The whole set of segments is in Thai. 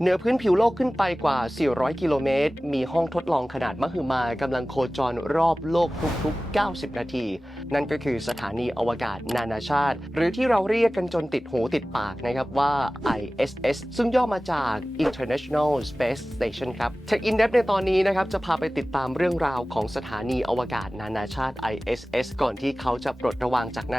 เหนือพื้นผิวโลกขึ้นไปกว่า 400 กิโลเมตร มีห้องทดลองขนาดมหึมากำลังโคจรรอบโลกทุกๆ 90 นาที นั่นก็คือสถานีอวกาศนานาชาติ หรือที่เราเรียกกันจนติดหูติดปากนะครับว่า ISS ซึ่งย่อมาจาก International Space Station ครับ Tech in Depth ในตอนนี้นะครับ จะพาไปติดตามเรื่องราวของสถานีอวกาศนานาชาติ ISS ก่อนที่เขาจะปลดระวางจากหน้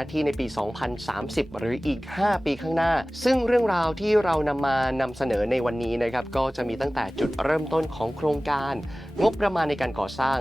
าที่ในปี 2030 หรืออีก 5 ปีข้างหน้า ซึ่งเรื่องราวที่เรานำมานำเสนอในวันนี้นะครับก็จะมีตั้งแต่จุดเริ่มต้นของโครงการ งบประมาณในการก่อสร้าง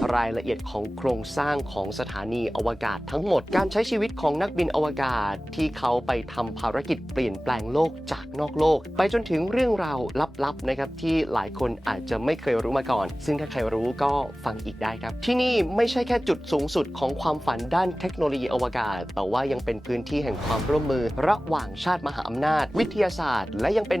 รายละเอียดของโครงสร้างของสถานีอวกาศทั้งหมดการใช้ชีวิตของนักบินอวกาศที่เขาไปทำภารกิจเปลี่ยนแปลงโลกจากนอกโลก ไปจนถึงเรื่องราวลับๆนะครับที่หลายคนอาจจะไม่เคยรู้มาก่อน ซึ่งถ้าใครรู้ก็ฟังอีกได้ครับ ที่นี่ไม่ใช่แค่จุดสูงสุดของความฝันด้านเทคโนโลยีอวกาศ แต่ว่ายังเป็นพื้นที่แห่งความร่วมมือ ระหว่างชาติมหาอำนาจ วิทยาศาสตร์ และยังเป็น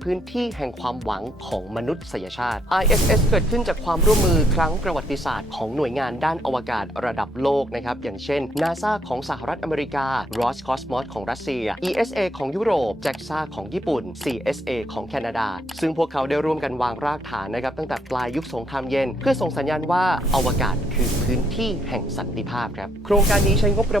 พื้นที่แห่งความหวังของมนุษยชาติ ISS เกิดขึ้นจากความร่วมมือครั้งประวัติศาสตร์ของหน่วยงานด้านอวกาศระดับโลกนะครับ อย่างเช่น NASA ของสหรัฐอเมริกา Roscosmos ของรัสเซีย ESA ของยุโรป JAXA ของญี่ปุ่น CSA ของแคนาดา ซึ่งพวกเขาได้ร่วมกันวางรากฐานนะครับ ตั้งแต่ปลายยุคสงครามเย็น เพื่อส่งสัญญาณว่าอวกาศคือพื้นที่แห่งสันติภาพครับ โครงการนี้ใช้งบปร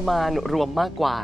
ะมาณรวมมากกว่า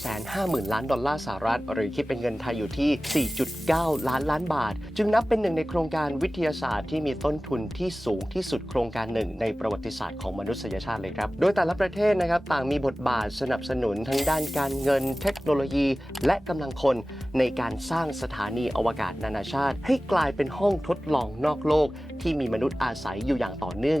150,000 ล้านดอลลาร์สหรัฐ หรือคิดเป็นเงินไทยอยู่ที่ 4.9 ล้านล้านบาท จึงนับเป็นหนึ่งในโครงการวิทยาศาสตร์ที่มีต้นทุนที่สูงที่สุดโครงการหนึ่งในประวัติศาสตร์ของมนุษยชาติเลยครับ โดยแต่ละประเทศนะครับต่างมีบทบาทสนับสนุนทั้งด้านการเงินเทคโนโลยี และกำลังคนในการสร้างสถานีอวกาศนานาชาติ ให้กลายเป็นห้องทดลองนอกโลก ที่มีมนุษย์อาศัยอยู่อย่างต่อเนื่อง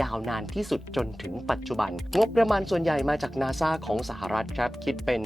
ยาวนานที่สุดจนถึงปัจจุบัน งบประมาณส่วนใหญ่มาจากนาซาของสหรัฐครับคิดเป็น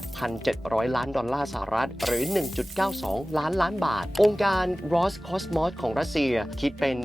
58,700 ล้านดอลลาร์สหรัฐ หรือ 1.92 ล้านล้านบาทองการ Roscosmos ของรัสเซีย คิดเป็น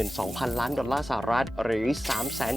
12,000 ล้านดอลลาร์สหรัฐ หรือ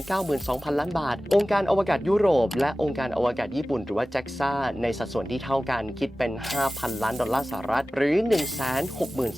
392,000 ล้านบาท องค์การอวกาศยุโรป และองค์การอวกาศญี่ปุ่นหรือว่า JAXA ในสัดส่วนที่เท่ากันคิดเป็น 5,000 ล้านดอลลาร์สหรัฐ หรือ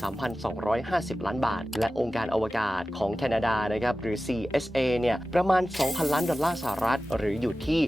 163,250 ล้านบาท และองค์การอวกาศของแคนาดานะครับหรือ CSA เนี่ยประมาณ 2,000 ล้านดอลลาร์สหรัฐ หรืออยู่ที่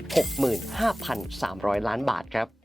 65,300 ล้านบาทครับ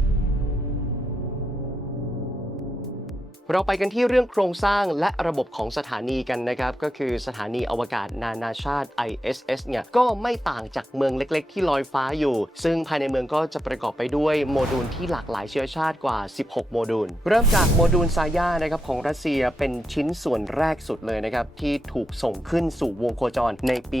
เราไปกันที่เรื่องโครงสร้างและระบบของสถานีกันนะครับ ก็คือสถานีอวกาศนานาชาติ ISS เนี่ยก็ไม่ต่างจากเมืองเล็ก ๆ ที่ลอยฟ้าอยู่ ซึ่งภายในเมืองก็จะประกอบไปด้วยโมดูลที่หลากหลายเชื้อชาติกว่า 16 โมดูล เริ่มจากโมดูลซายานะครับของรัสเซียเป็นชิ้นส่วนแรกสุดเลยนะครับ ที่ถูกส่งขึ้นสู่วงโคจรในปี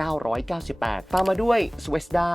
1998 ตามมาด้วย s w e s d a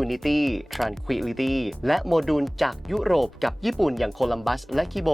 Unity Tranquility และโมดูลจากยุโรปกับญี่ปุ่นอย่างโคลัมบัสและคิโบ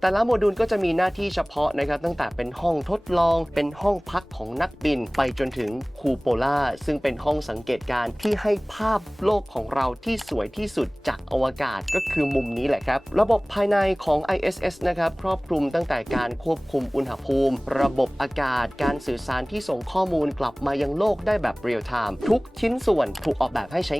แต่ละโมดูลก็จะมีหน้าที่เฉพาะนะครับตั้งแต่เป็นห้องทดลอง เป็นห้องพักของนักบิน ไปจนถึงคูโปล่าซึ่งเป็นห้องสังเกตการณ์ที่ให้ภาพโลกของเราที่สวยที่สุดจากอวกาศก็คือมุมนี้แหละครับ ระบบภายในของ ISS นะครับครอบคลุมตั้งแต่การควบคุมอุณหภูมิ ระบบอากาศ การสื่อสารที่ส่งข้อมูลกลับมายังโลกได้แบบเรียลไทม์ทุกชิ้นส่วนถูกออกแบบให้ใช้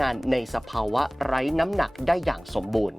งานในสภาวะไร้น้ำหนักได้อย่างสมบูรณ์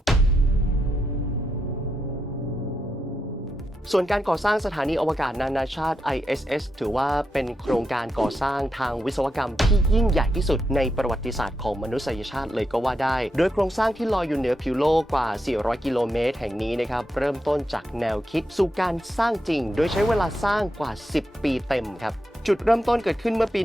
ส่วนการก่อสร้างสถานีอวกาศนานาชาติ ISS ถือว่าเป็นโครงการก่อสร้างทางวิศวกรรมที่ยิ่งใหญ่ที่สุดในประวัติศาสตร์ของมนุษยชาติเลยก็ว่าได้ โดยโครงสร้างที่ลอยอยู่เหนือผิวโลกกว่า 400 กิโลเมตร แห่งนี้นะครับ เริ่มต้นจากแนวคิดสู่การสร้างจริง โดยใช้เวลาสร้างกว่า 10 ปีเต็มครับ จุดเริ่มต้นเกิดขึ้นเมื่อปี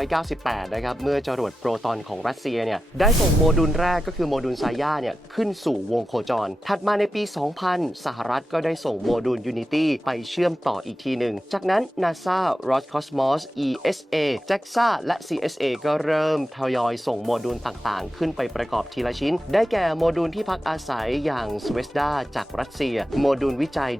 1998 นะครับ เมื่อจรวดโปรตอนของรัสเซียเนี่ย ได้ส่งโมดูลแรกก็คือโมดูลไซายาเนี่ย ขึ้นสู่วงโคจร ถัดมาในปี 2000 สหรัฐก็ได้ส่งโมดูล Unity ไปเชื่อมต่ออีกทีหนึ่ง จากนั้น NASA Roscosmos ESA JAXA และ CSA ก็เริ่มทยอยส่งโมดูลต่างๆ ขึ้นไปประกอบทีละชิ้น ได้แก่โมดูลที่พักอาศัยอย่าง s w e s d a จากรัสเซีย โมดูลวิจัย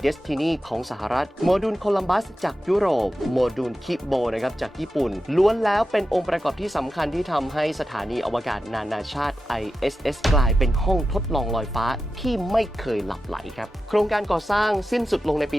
Destiny ของสหรัฐ โมดูลโคลัมบัสจากยุโรป โมดูลคิโบนะครับจากญี่ปุ่น ล้วนแล้วเป็นองค์ประกอบที่สำคัญที่ทำให้สถานีอวกาศนานาชาติ ISS กลายเป็นห้องทดลองลอยฟ้าที่ไม่เคยหลับไหลครับ โครงการก่อสร้างสิ้นสุดลงในปี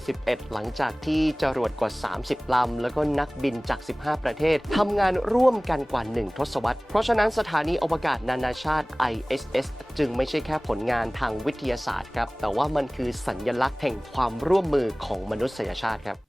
2011 หลังจากที่จรวดกว่า 30 ลำ แล้วก็นักบินจาก 15 ประเทศทำงานร่วมกันกว่า 1 ทศวรรษ เพราะฉะนั้นสถานีอวกาศนานาชาติ ISS จึงไม่ใช่แค่ผลงานทางวิทยาศาสตร์ครับ แต่ว่ามันคือสัญญลักษณ์แห่งความร่วมมือของมนุษยชาติครับ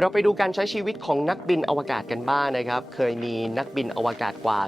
เราไปดูการใช้ชีวิตของนักบินอวกาศกันบ้างนะครับ เคยมีนักบินอวกาศกว่า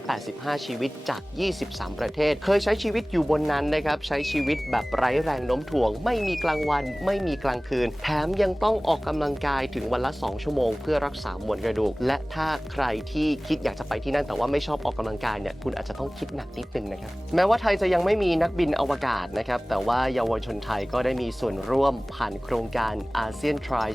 285 ชีวิตจาก 23 ประเทศ เคยใช้ชีวิตอยู่บนนั้นนะครับ ใช้ชีวิตแบบไร้แรงโน้มถ่วง ไม่มีกลางวัน ไม่มีกลางคืน แถมยังต้องออกกำลังกายถึงวันละ 2 ชั่วโมง เพื่อรักษามวลกระดูก และถ้าใครที่คิดอยากจะไปที่นั่นแต่ว่าไม่ชอบออกกำลังกายเนี่ย คุณอาจจะต้องคิดหนักนิดนึงนะครับ แม้ว่าไทยจะยังไม่มีนักบินอวกาศนะครับ แต่ว่าเยาวชนไทยก็ได้มีส่วนร่วมผ่านโครงการอาเซียนทริ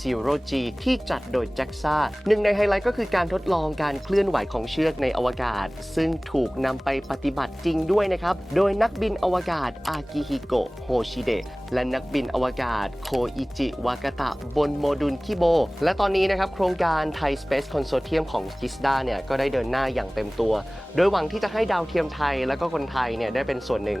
ซีโรจีที่จัดโดย JAXA หนึ่งในไฮไลท์ก็คือการทดลองการเคลื่อนไหวของเชือกในอวกาศ ซึ่งถูกนำไปปฏิบัติจริงด้วยนะครับ โดยนักบินอวกาศอากิฮิโกะโฮชิเดะและนักบินอวกาศโคอิจิวากาตะบนโมดูลคิโบ และตอนนี้นะครับ โครงการไทย Space Consortium ของกิสดาเนี่ย ก็ได้เดินหน้าอย่างเต็มตัว โดยหวังที่จะให้ดาวเทียมไทยและก็คนไทยเนี่ย ได้เป็นส่วนหนึ่ง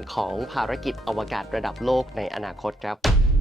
ของภารกิจอวกาศระดับโลกในอนาคตครับ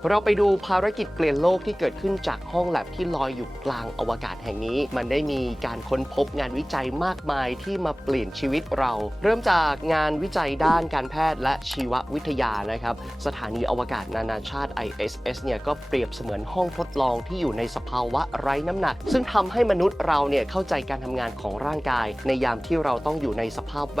เราไปดูภารกิจเปลี่ยนโลกที่เกิดขึ้นจากห้องแลบที่ลอยอยู่กลางอวกาศแห่งนี้ มันได้มีการค้นพบงานวิจัยมากมายที่มาเปลี่ยนชีวิตเรา เริ่มจากงานวิจัยด้านการแพทย์และชีววิทยานะครับ สถานีอวกาศนานาชาติ ISS เนี่ยก็เปรียบเสมือนห้องทดลองที่อยู่ในสภาวะไร้น้ำหนัก ซึ่งทำให้มนุษย์เราเนี่ยเข้าใจการทำงานของร่างกาย ในยามที่เราต้องอยู่ในสภาพแว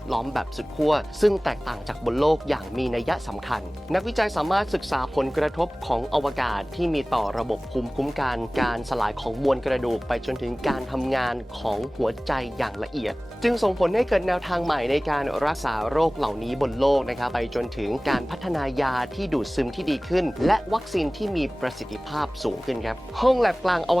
ดล้อมแบบสุดขั้วซึ่งแตกต่างจากบนโลกอย่างมีนัยสำคัญ นักวิจัยสามารถศึกษาผลกระทบของอวกาศที่มีต่อระบบภูมิคุ้มกันการสลายของมวลกระดูกไปจนถึงการทำงานของหัวใจอย่างละเอียด จึงส่งผลให้เกิดแนวทางใหม่ในการรักษาโรคเหล่านี้บนโลกนะครับไปจนถึงการพัฒนายาที่ดูดซึมที่ดีขึ้น และวัคซีนที่มีประสิทธิภาพสูงขึ้นครับห้องแลบกลางอว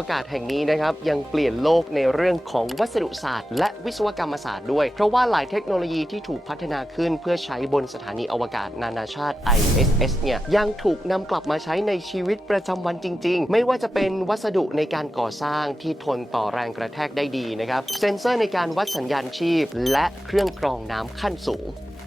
กาศแห่งนี้นะครับยังเปลี่ยนโลกในเรื่องของวัสดุศาสตร์ และวิศวกรรมศาสตร์ด้วย เพราะว่าหลายเทคโนโลยีที่ถูกพัฒนาขึ้น เพื่อใช้บนสถานีอวกาศนานาชาติ ISS เนี่ยยังถูกนำกลับมาใช้ในชีวิตประจำวันจริง ๆ ไม่ว่าจะเป็นวัสดุในการก่อสร้างที่ทนต่อแรงกระแทกได้ดีนะครับ เซ็นเซอร์ในการวัดสัญญาณชีพ และเครื่องกรองน้ำขั้นสูง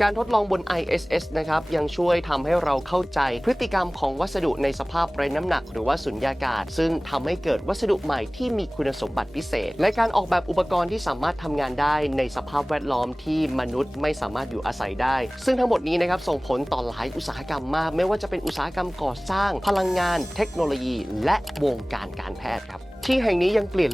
การทดลองบน ISS นะครับยังช่วยทำให้เราเข้าใจพฤติกรรมของวัสดุในสภาพไร้น้ำหนัก หรือว่าสุญญากาศ ซึ่งทำให้เกิดวัสดุใหม่ที่มีคุณสมบัติพิเศษ และการออกแบบอุปกรณ์ที่สามารถทำงานได้ในสภาพแวดล้อมที่มนุษย์ไม่สามารถอยู่อาศัยได้ ซึ่งทั้งหมดนี้นะครับส่งผลต่อหลายอุตสาหกรรมมาก ไม่ว่าจะเป็นอุตสาหกรรมก่อสร้าง พลังงาน เทคโนโลยี และวงการการแพทย์ครับ ที่แห่งนี้ยังเปลี่ยน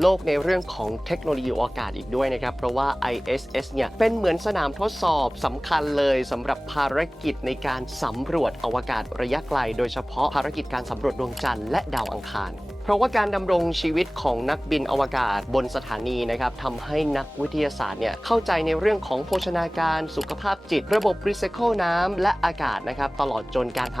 โลกในเรื่องของเทคโนโลยีอวกาศอีกด้วยนะครับ เพราะว่า ISS เนี่ยเป็นเหมือนสนามทดสอบสำคัญเลยสำหรับภารกิจในการสำรวจอวกาศระยะไกล โดยเฉพาะภารกิจการสำรวจดวงจันทร์และดาวอังคาร เพราะว่าการดำรงชีวิตของนักบินอวกาศบนสถานีนะครับทำให้นักวิทยาศาสตร์เนี่ยเข้าใจในเรื่องของโภชนาการสุขภาพจิต ระบบรีไซเคิลน้ำและอากาศนะครับตลอดจนการท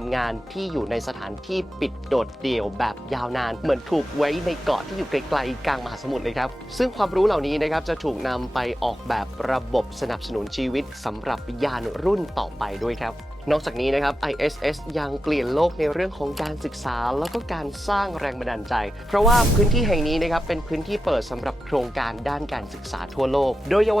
ำงานที่อยู่ในสถานที่ปิดโดดเดี่ยวแบบยาวนาน เหมือนถูกไว้ในเกาะที่อยู่ไกลๆกลางมหาสมุทรเลยครับซึ่งความรู้เหล่านี้นะครับจะถูกนำไปออกแบบระบบสนับสนุนชีวิตสำหรับยานรุ่นต่อไปด้วยครับนอกจากนี้นะครับ ISS ยังเปลี่ยนโลกในเรื่องของการศึกษา แล้วก็การสร้างแรงบันดาลใจ เพราะว่าพื้นที่แห่งนี้นะครับเป็นพื้นที่เปิดสำหรับโครงการด้านการศึกษาทั่วโลก โดยเยาว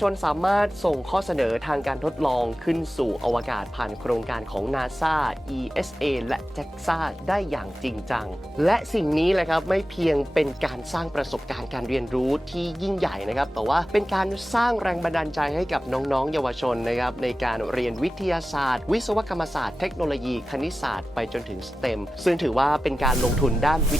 ชนสามารถส่งข้อเสนอทางการทดลองขึ้นสู่อวกาศผ่านโครงการของ NASA ESA และ JAXA ได้อย่างจริงจัง และสิ่งนี้แหละครับไม่เพียงเป็นการสร้างประสบการณ์การเรียนรู้ที่ยิ่งใหญ่นะครับแต่ว่าเป็นการสร้างแรงบันดาลใจให้กับน้องๆ เยาวชนนะครับในการเรียนวิทยาศาสตร์ วิศววกรรมศาสตร์เทคโนโลยีคณิตศาสตร์ไปจนถึงสเต็มซึ่งถือว่าเป็นการลงทุนด้านวิ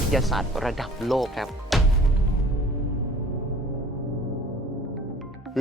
ทยาศาสตร์ระดับโลกครับ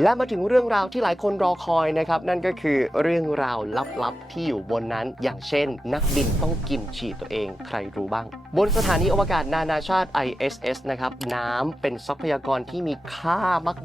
และมาถึงเรื่องราวที่หลายคนรอคอยนะครับ นั่นก็คือเรื่องราวลับๆที่อยู่บนนั้น อย่างเช่น นักบินต้องกินฉี่ตัวเองใครรู้บ้าง บนสถานีอวกาศนานาชาติ ISS นะครับน้ำเป็นทรัพยากรที่มีค่า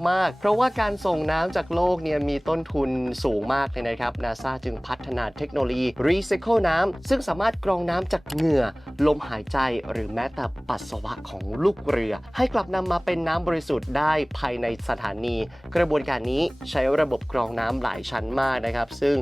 มาก ๆ เพราะว่าการส่งน้ำจากโลกเนี่ยมีต้นทุนสูงมากเลยนะครับ NASA จึงพัฒนาเทคโนโลยีรีไซเคิลน้ำซึ่งสามารถกรองน้ำจากเหงื่อ ลมหายใจหรือแม้แต่ปัสสาวะของลูกเรือ ให้กลับนำมาเป็นน้ำบริสุทธิ์ได้ภายในสถานีกระบวนการนี้ใช้ระบบกรองน้ำหลายชั้นมากนะครับ ซึ่ง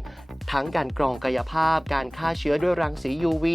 ทั้งการกรองกายภาพ การฆ่าเชื้อด้วยรังสี UV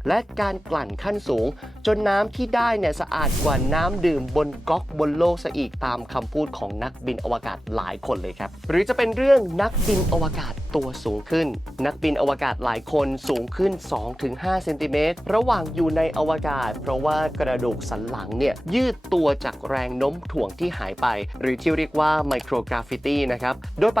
และการกลั่นขั้นสูง จนน้ำที่ได้เนี่ยสะอาดกว่าน้ำดื่มบนก๊อกบนโลกซะอีกตามคำพูดของนักบินอวกาศหลายคนเลยครับ หรือจะเป็นเรื่องนักบินอวกาศตัวสูงขึ้น นักบินอวกาศหลายคนสูงขึ้น 2-5 เซนติเมตรระหว่างอยู่ในอวกาศ เพราะว่ากระดูกสันหลังเนี่ยยืดตัวจากแรงโน้มถ่วงที่หายไป หรือที่เรียกว่าไมโครกราฟิตี้นะครับ โดยป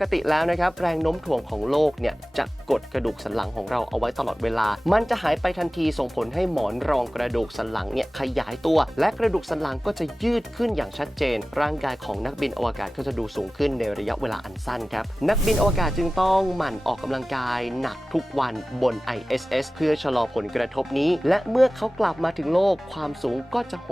กติแล้วนะครับแรงโน้มถ่วงของโลกเนี่ยจะกดกระดูกสันหลังของเราเอาไว้ตลอดเวลา มันจะหายไปทันทีส่งผลให้หมอนรองกระดูกสันหลังเนี่ยขยายตัว และกระดูกสันหลังก็จะยืดขึ้นอย่างชัดเจน ร่างกายของนักบินอวกาศก็จะดูสูงขึ้นในระยะเวลาอันสั้นครับนักบินอวกาศจึงต้องหมั่นออกกำลังกายหนักทุกวันบน ISS เพื่อชะลอผลกระทบนี้ และเมื่อเขากลับมาถึงโลกความสูงก็จะห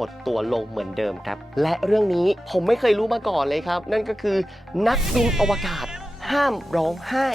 ดตัวลงเหมือนเดิมครับ และเรื่องนี้ผมไม่เคยรู้มาก่อนเลยครับ นั่นก็คือนักบินอวกาศห้ามร้องไห้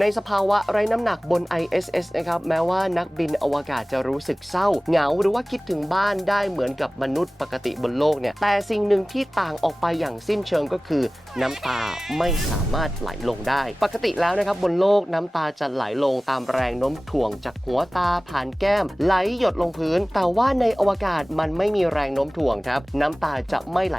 ในสภาวะไร้น้ำหนักบน ISS นะครับแม้ว่านักบินอวกาศจะรู้สึกเศร้า เหงาหรือว่าคิดถึงบ้านได้เหมือนกับมนุษย์ปกติบนโลกเนี่ยแต่สิ่งหนึ่งที่ต่างออกไปอย่างสิ้นเชิงก็คือ น้ำตาไม่สามารถไหลลงได้ ปกติแล้วนะครับบนโลกน้ำตาจะไหลลงตามแรงโน้มถ่วงจากหัวตาผ่านแก้ม ไหลหยดลงพื้น แต่ว่าในอวกาศมันไม่มีแรงโน้มถ่วงครับน้ำตาจะไม่ไหล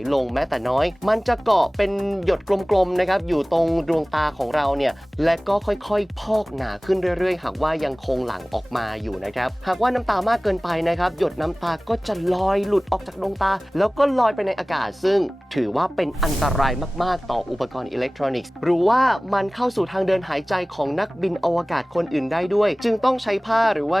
ลงแม้แต่น้อย มันจะเกาะเป็นหยดกลมๆนะครับอยู่ตรงดวงตาของเราเนี่ยและก็ค่อยๆ พอกหนาขึ้นเรื่อยๆ หากว่ายังคงหลั่งออกมาอยู่นะครับ หากว่าน้ำตามากเกินไปนะครับ หยดน้ำตาก็จะลอยหลุดออกจากดวงตา แล้วก็ลอยไปในอากาศ ซึ่งถือว่าเป็นอันตรายมากๆ ต่ออุปกรณ์อิเล็กทรอนิกส์ หรือว่ามันเข้าสู่ทางเดินหายใจของนักบินอวกาศคนอื่นได้ด้วย จึงต้องใช้ผ้าหรือว่า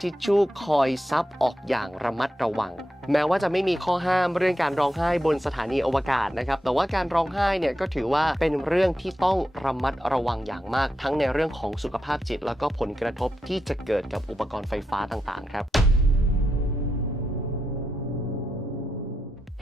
ทิชชู่คอยซับออกอย่างระมัดระวังแม้ว่าจะไม่มีข้อห้ามเรื่องการร้องไห้บนสถานีอวกาศนะครับ แต่ว่าการร้องไห้เนี่ยก็ถือว่าเป็นเรื่องที่ต้องระมัดระวังอย่างมาก ทั้งในเรื่องของสุขภาพจิต แล้วก็ผลกระทบที่จะเกิดกับอุปกรณ์ไฟฟ้าต่างๆ ครับ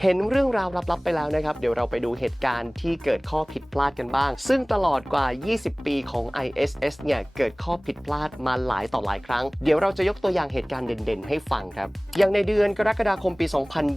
เห็นเรื่องราวลับๆไปแล้วนะครับ เดี๋ยวเราไปดูเหตุการณ์ที่เกิดข้อผิดพลาดกันบ้าง ซึ่งตลอดกว่า 20 ปีของ ISS เนี่ยเกิดข้อผิดพลาดมาหลายต่อหลายครั้ง เดี๋ยวเราจะยกตัวอย่างเหตุการณ์เด่นๆ ให้ฟังครับ อย่างในเดือนกรกฎาคมปี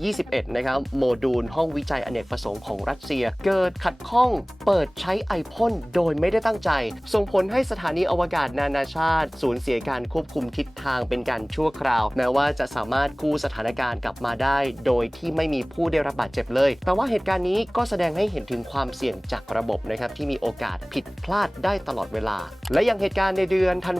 2021 นะครับ โมดูลห้องวิจัยอเนกประสงค์ของรัสเซีย เกิดขัดข้อง เปิดใช้ไอพ่นโดยไม่ได้ตั้งใจ ส่งผลให้สถานีอวกาศนานาชาติสูญเสียการควบคุมทิศทางเป็นการชั่วคราว แม้ว่าจะสามารถกู้สถานการณ์กลับมาได้ โดยที่ไม่มีผู้ได้รับบาดเจ็บเลย แต่ว่าเหตุการณ์นี้ก็แสดงให้เห็นถึงความเสี่ยงจากระบบนะครับที่มีโอกาสผิดพลาดได้ตลอดเวลา และอย่างเหตุการณ์ในเดือนธัน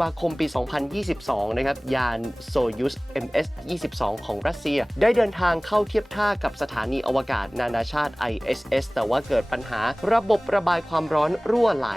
วาคมปี 2022 นะครับยานโซยุส MS-22 ของรัสเซีย ได้เดินทางเข้าเทียบท่ากับสถานีอวกาศนานาชาติ ISS แต่ว่าเกิดปัญหาระบบระบายความร้อนรั่วไหล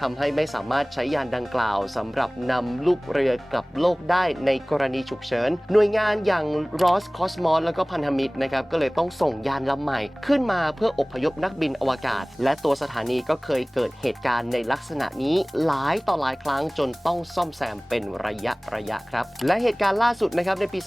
ทำให้ไม่สามารถใช้ยานดังกล่าวสำหรับนำลูกเรือกลับโลกได้ในกรณีฉุกเฉิน หน่วยงานอย่าง Roscosmos แล้วก็พันธมิตรนะครับก็เลยต้องส่งยานลำใหม่ ขึ้นมาเพื่ออพยพนักบินอวกาศ และตัวสถานีก็เคยเกิดเหตุการณ์ในลักษณะนี้หลายต่อหลายครั้งจนต้องซ่อมแซมเป็นระยะระยะครับ และเหตุการณ์ล่าสุดนะครับในปี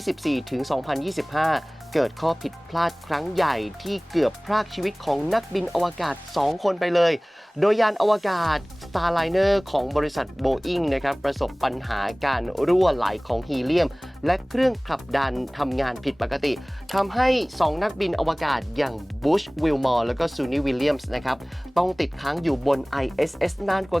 2024 ถึง 2025 เกิดข้อผิดพลาดครั้งใหญ่ที่เกือบพรากชีวิตของนักบินอวกาศ 2 คนไปเลย โดยยานอวกาศ Starliner ของบริษัท Boeing นะครับประสบปัญหาการรั่วไหลของฮีเลียม และเครื่องขับดันทำงานผิดปกติทำให้ 2 นักบินอวกาศอย่าง Bush Wilmore แล้วก็ Suni Williams นะครับต้องติดค้างอยู่บน ISS นานกว่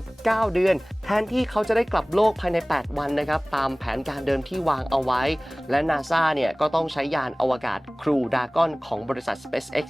า 9 เดือน แทนที่เขาจะได้กลับโลกภายใน 8 วันนะครับตามแผนการเดิมที่วางเอาไว้ และ NASA เนี่ยก็ต้องใช้ยานอวกาศ Crew Dragon ของบริษัท SpaceX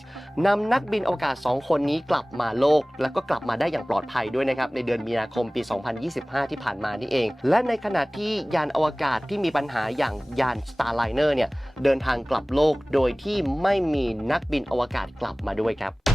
นำนักบินอวกาศ 2 คนนี้กลับมาโลก แล้วก็กลับมาได้อย่างปลอดภัยด้วยนะครับในเดือนมีนาคมปี 2025 ที่ผ่านมานี่เอง และในขณะที่ยานอวกาศที่มีปัญหาอย่างยาน Starliner เนี่ยเดินทางกลับโลกโดยที่ไม่มีนักบินอวกาศกลับมาด้วยครับ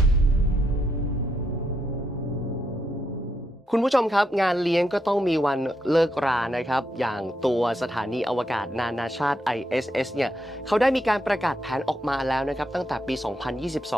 คุณผู้ชมครับ งานเลี้ยงก็ต้องมีวันเลิกรานะครับ อย่างตัวสถานีอวกาศนานาชาติ ISS เนี่ยเขาได้มีการประกาศแผนออกมาแล้วนะครับ ตั้งแต่ปี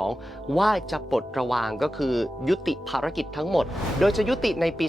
2022 ว่าจะปลดระวางก็คือยุติภารกิจทั้งหมด โดยจะยุติในปี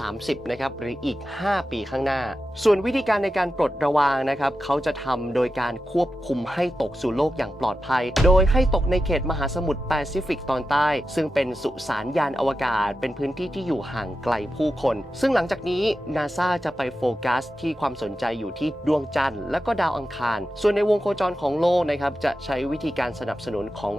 2030 นะครับ หรืออีก 5 ปีข้างหน้า ส่วนวิธีการในการปลดระวางนะครับเขาจะทำโดยการควบคุมให้ตกสู่โลกอย่างปลอดภัย โดยให้ตกในเขตมหาสมุทรแปซิฟิกตอนใต้ ซึ่งเป็นสุสานยานอวกาศ เป็นพื้นที่ที่อยู่ห่างไกลผู้คน ซึ่งหลังจากนี้นาซาจะไปโฟกัสที่ความสนใจอยู่ที่ดวงจันทร์และก็ดาวอังคาร ส่วนในวงโคจรของโลกนะครับจะใช้วิธีการสนับสนุนของ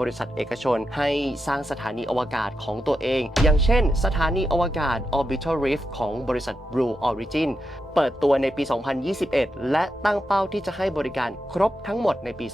บริษัทเอกชน ให้สร้างสถานีอวกาศของตัวเอง อย่างเช่น สถานีอวกาศ Orbital Rift ของบริษัท Blue Origin เปิดตัวในปี 2021 และตั้งเป้าที่จะให้บริการครบทั้งหมดในปี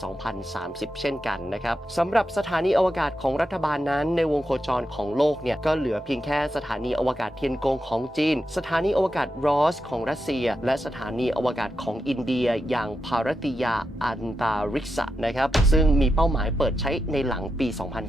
2030 เช่นกันนะครับสำหรับสถานีอวกาศของรัฐบาลนั้น ในวงโคจรของโลกเนี่ยก็เหลือเพียงแค่สถานีอวกาศเทียนกงของจีน สถานีอวกาศรอสของรัสเซีย และสถานีอวกาศของอินเดีย อย่างภารติยาอันตาริกษะนะครับซึ่งมีเป้าหมายเปิดใช้ในหลังปี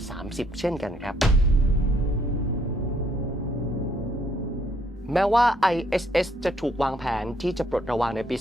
2030 เช่นกันครับ แม้ว่า ISS จะถูกวางแผนที่จะปลดระวางในปี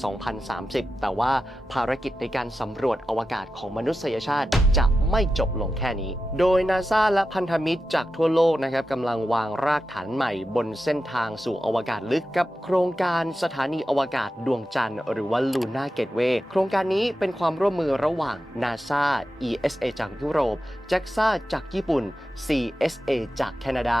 2030 แต่ว่าภารกิจในการสำรวจอวกาศของมนุษยชาติจะไม่จบลงแค่นี้ โดยนาซาและพันธมิตรจากทั่วโลกนะครับกำลังวางรากฐานใหม่บนเส้นทางสู่อวกาศลึกกับโครงการสถานีอวกาศดวงจันทร์หรือว่า Luna Gateway โครงการนี้เป็นความร่วมมือระหว่าง NASA ESA จากยุโรป JAXA จากญี่ปุ่น CSA จากแคนาดา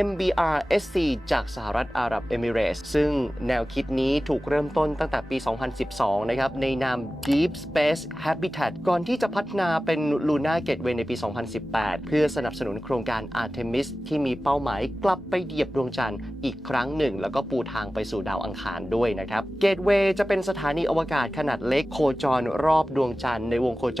MBRSC จากสหรัฐอาหรับเอมิเรสซึ่งแนวคิดนี้ถูกเริ่มต้นตั้งแต่ปี 2012 นะครับ ในนาม Deep Space Habitat ก่อนที่จะพัฒนาเป็น Luna Gateway ในปี 2018 เพื่อสนับสนุนโครงการ Artemis ที่มีเป้าหมายกลับไปเหยียบดวงจันทร์อีกครั้งหนึ่ง แล้วก็ปูทางไปสู่ดาวอังคารด้วยนะครับ Gateway จะเป็นสถานีอวกาศขนาดเล็กโคจรรอบดวงจันทร์ในวงโคจ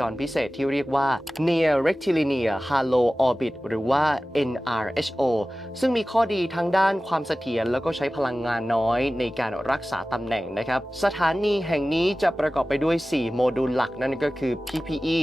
รพิเศษที่เรียกว่า Near Rectilinear Halo Orbit หรือว่า NRHO ซึ่งมีข้อดีทั้งด้านความเสถียรแล้วก็ใช้พลังงานน้อยในการรักษาตำแหน่งนะครับ สถานีแห่งนี้จะประกอบไปด้วย 4 โมดูลหลักนั่นก็คือ PPE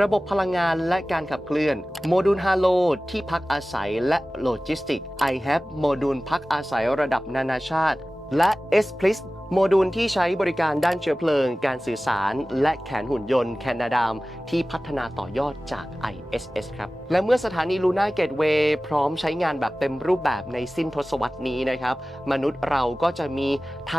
ระบบพลังงานและการขับเคลื่อน โมดูลฮาโลที่พักอาศัยและโลจิสติก iHab โมดูลพักอาศัยระดับนานาชาติ และ s p l i s โมดูลที่ใช้บริการด้านเชื้อเพลิง การสื่อสาร และแขนหุ่นยนต์แคนาดาม ที่พัฒนาต่อยอดจาก ISS ครับ และเมื่อสถานี Luna Gateway พร้อมใช้งานแบบเต็มรูปแบบในสิ้นทศวรรษนี้นะครับ มนุษย์เราก็จะมีฐ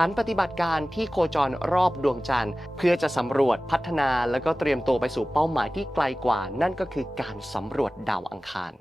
านปฏิบัติการที่โคจรรอบดวงจันทร์ เพื่อจะสำรวจพัฒนา แล้วก็เตรียมตัวไปสู่เป้าหมายที่ไกลกว่า นั่นก็คือการสำรวจดาวอังคาร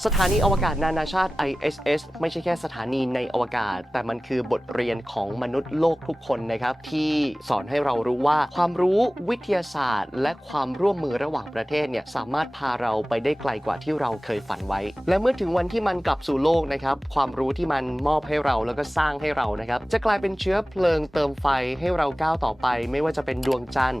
สถานีอวกาศนานาชาติ ISS ไม่ใช่แค่สถานีในอวกาศ แต่มันคือบทเรียนของมนุษย์โลกทุกคนนะครับ ที่สอนให้เรารู้ว่าความรู้วิทยาศาสตร์ และความร่วมมือระหว่างประเทศเนี่ยสามารถพาเราไปได้ไกลกว่าที่เราเคยฝันไว้ และเมื่อถึงวันที่มันกลับสู่โลกนะครับความรู้ที่มันมอบให้เราแล้วก็สร้างให้เรานะครับจะกลายเป็นเชื้อเพลิงเติมไฟให้เราก้าวต่อไป ไม่ว่าจะเป็นดวงจันทร์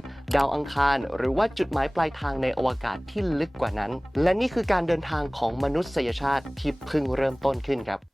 ดาวอังคาร หรือว่าจุดหมายปลายทางในอวกาศที่ลึกกว่านั้น และนี่คือการเดินทางของมนุษษยชาติที่เพิ่งเริ่มต้นขึ้นครับ